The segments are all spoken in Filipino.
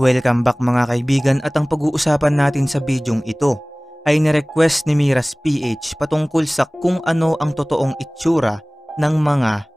Welcome back mga kaibigan at ang pag-uusapan natin sa bidyong ito ay nirequest ni Miras PH patungkol sa kung ano ang totoong itsura ng mga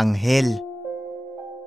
anghel.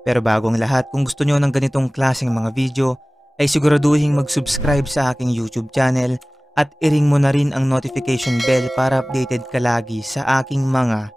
Pero bago ang lahat, kung gusto nyo ng ganitong klaseng mga video, ay siguraduhin mag-subscribe sa aking YouTube channel at iring mo na rin ang notification bell para updated ka lagi sa aking mga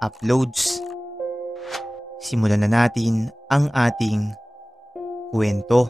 uploads. Simulan na natin ang ating kwento.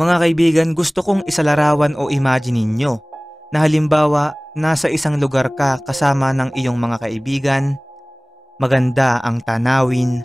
Mga kaibigan, gusto kong isalarawan o imagine ninyo na halimbawa nasa isang lugar ka kasama ng iyong mga kaibigan, maganda ang tanawin,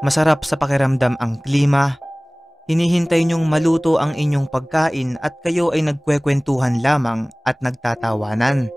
masarap sa pakiramdam ang klima, hinihintay niyong maluto ang inyong pagkain at kayo ay nagkwekwentuhan lamang at nagtatawanan.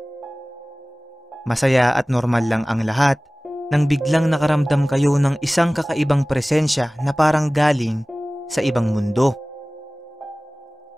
Masaya at normal lang ang lahat nang biglang nakaramdam kayo ng isang kakaibang presensya na parang galing sa ibang mundo.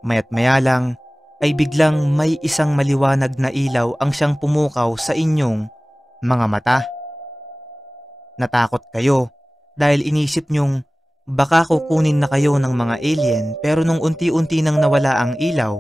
Mayat maya lang ay biglang may isang maliwanag na ilaw ang siyang pumukaw sa inyong mga mata. Natakot kayo dahil inisip nyong baka kukunin na kayo ng mga alien pero nung unti-unti nang nawala ang ilaw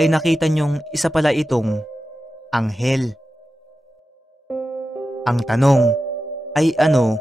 ay nakita nyong isa pala itong anghel. Ang tanong ay ano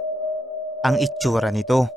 ang itsura nito?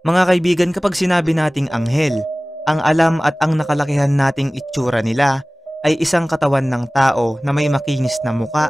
Mga kaibigan, kapag sinabi nating anghel, ang alam at ang nakalakihan nating itsura nila ay isang katawan ng tao na may makinis na muka,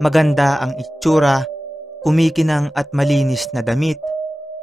maganda ang itsura, kumikinang at malinis na damit,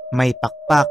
may pakpak,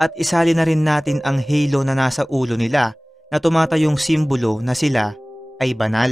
at isali na rin natin ang halo na nasa ulo nila na tumatayong simbolo na sila ay banal.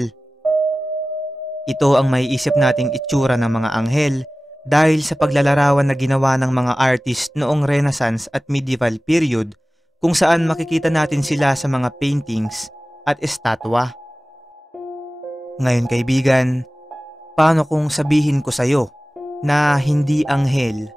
Ito ang may isip nating itsura ng mga anghel dahil sa paglalarawan na ginawa ng mga artist noong Renaissance at medieval period kung saan makikita natin sila sa mga paintings at estatwa. Ngayon kaibigan, paano kung sabihin ko sa'yo na hindi anghel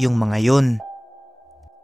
yung mga yon?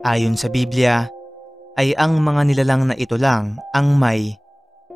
Ayon sa Biblia, ay ang mga nilalang na ito lang ang may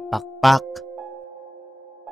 pakpak.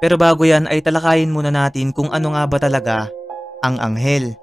Pero bago yan ay talakayin muna natin kung ano nga ba talaga ang anghel.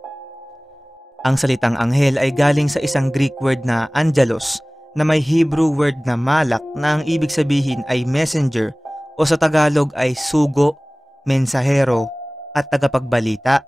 Ang salitang anghel ay galing sa isang Greek word na angelos na may Hebrew word na malak na ang ibig sabihin ay messenger o sa Tagalog ay sugo, mensahero at tagapagbalita.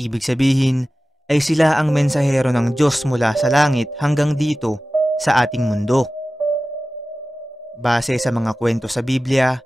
Ibig sabihin ay sila ang mensahero ng Diyos mula sa langit hanggang dito sa ating mundo. Base sa mga kwento sa Biblia,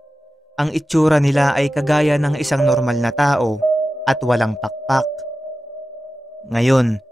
ang itsura nila ay kagaya ng isang normal na tao at walang pakpak. Ngayon,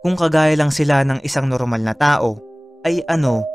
kung kagaya lang sila ng isang normal na tao, ay ano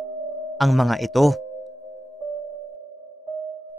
ang mga ito?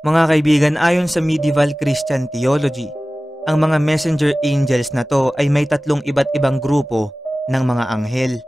Mga kaibigan, ayon sa medieval Christian theology, ang mga messenger angels na to ay may tatlong iba't ibang grupo ng mga anghel.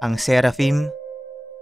Ang seraphim,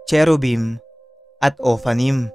cherubim, at ophanim.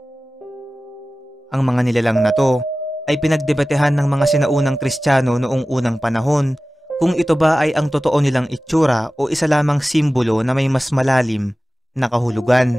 Ang mga nilalang na to ay pinagdebatehan ng mga sinaunang kristyano noong unang panahon kung ito ba ay ang totoo nilang itsura o isa lamang simbolo na may mas malalim na kahulugan.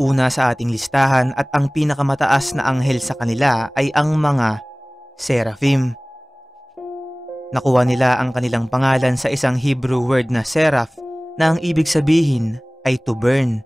Una sa ating listahan at ang pinakamataas na anghel sa kanila ay ang mga seraphim. Nakuha nila ang kanilang pangalan sa isang Hebrew word na seraph na ang ibig sabihin ay to burn.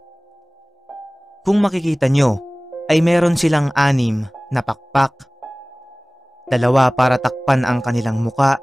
Kung makikita nyo, ay meron silang anim na pakpak. Dalawa para takpan ang kanilang muka,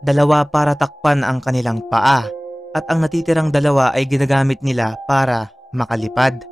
dalawa para takpan ang kanilang paa, at ang natitirang dalawa ay ginagamit nila para makalipad.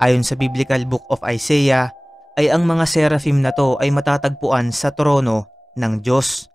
Ayon sa Biblical Book of Isaiah, ay ang mga seraphim na to ay matatagpuan sa trono ng Diyos.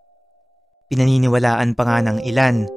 Pinaniniwalaan pa nga ng ilan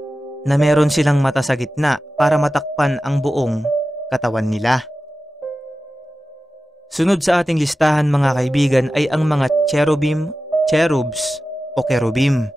na meron silang mata sa gitna para matakpan ang buong katawan nila. Sunod sa ating listahan mga kaibigan ay ang mga cherubim, cherubs o kerubim.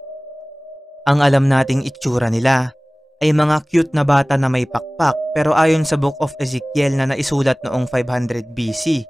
Ang alam nating itsura nila ay mga cute na bata na may pakpak pero ayon sa Book of Ezekiel na naisulat noong 500 BC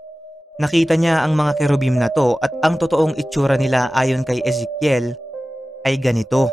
Nakita niya ang mga kerubim na to at ang totoong itsura nila ayon kay Ezekiel ay ganito.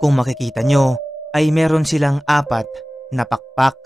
Kung makikita nyo ay meron silang apat na pakpak.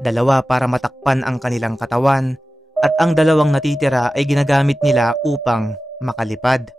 Dalawa para matakpan ang kanilang katawan at ang dalawang natitira ay ginagamit nila upang makalipad.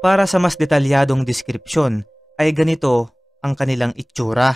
Para sa mas detalyadong deskripsyon ay ganito ang kanilang itsura.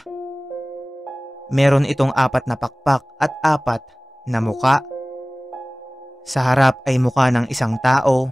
Meron itong apat na pakpak at apat na muka. Sa harap ay muka ng isang tao,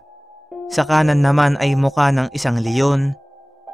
sa kanan naman ay muka ng isang leon,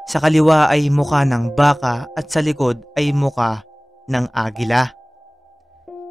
sa kaliwa ay muka ng baka at sa likod ay muka ng agila.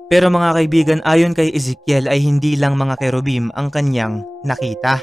Pero mga kaibigan ayon kay Ezekiel ay hindi lang mga kerubim ang kanyang nakita.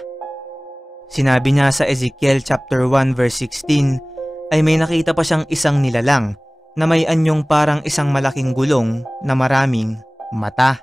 Sinabi niya sa Ezekiel chapter 1 verse 16 ay may nakita pa siyang isang nilalang na may anyong parang isang malaking gulong na maraming mata.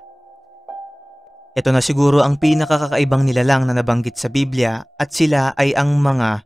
Ito na siguro ang pinakakakaibang nilalang na nabanggit sa Biblia at sila ay ang mga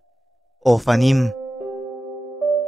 Ophanim.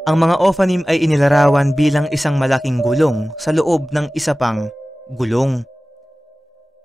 Ang mga Ophanim ay inilarawan bilang isang malaking gulong sa loob ng isa pang gulong.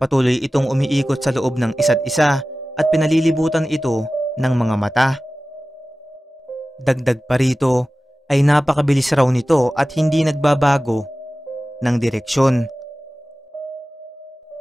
Patuloy itong umiikot sa loob ng isa't isa at pinalilibutan ito ng mga mata. Dagdag pa rito ay napakabilis raw nito at hindi nagbabago ng direksyon.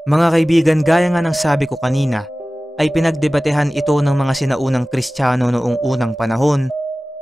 Mga kaibigan, gaya nga ng sabi ko kanina, ay pinagdebatehan ito ng mga sinaunang kristyano noong unang panahon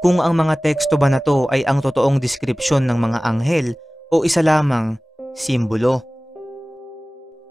kung ang mga teksto ba na to ay ang totoong deskripsyon ng mga anghel o isa lamang simbolo.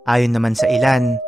Ayon naman sa ilan,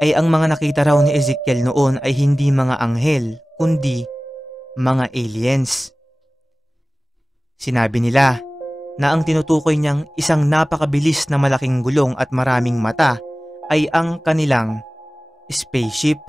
ay ang mga nakita raw ni Ezekiel noon ay hindi mga anghel, kundi mga aliens. Sinabi nila na ang tinutukoy niyang isang napakabilis na malaking gulong at maraming mata ay ang kanilang spaceship.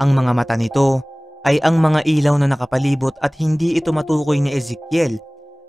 Ang mga mata nito ay ang mga ilaw na nakapalibot at hindi ito matukoy ni Ezekiel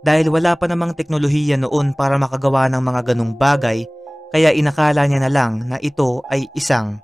dahil wala pa namang teknolohiya noon para makagawa ng mga ganong bagay kaya inakala niya na lang na ito ay isang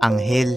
anghel.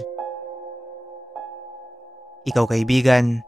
Ikaw kaibigan,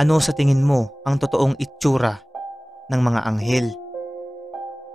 ano sa tingin mo ang totoong itsura ng mga anghel?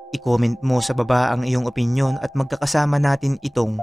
I-comment mo sa baba ang iyong opinion at magkakasama natin itong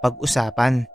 pag-usapan.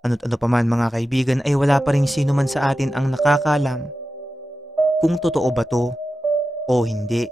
Ano't ano pa man mga kaibigan ay wala pa rin sino man sa atin ang nakakalam kung totoo ba to o hindi.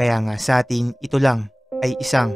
Kaya nga sa atin ito lang ay isang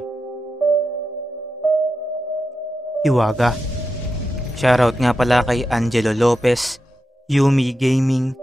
hiwaga. Shoutout nga pala kay Angelo Lopez, Yumi Gaming,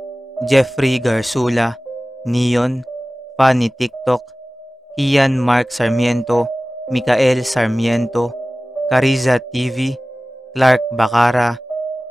Jeffrey Garsula, Neon, Fanny TikTok, Ian Mark Sarmiento, Mikael Sarmiento, Cariza TV, Clark Bacara,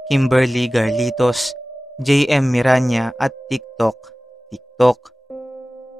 Kimberly Garlitos, JM Miranya at TikTok, TikTok.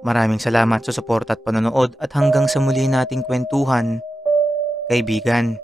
Maraming salamat sa suporta at panonood at hanggang sa muli nating kwentuhan, kaibigan.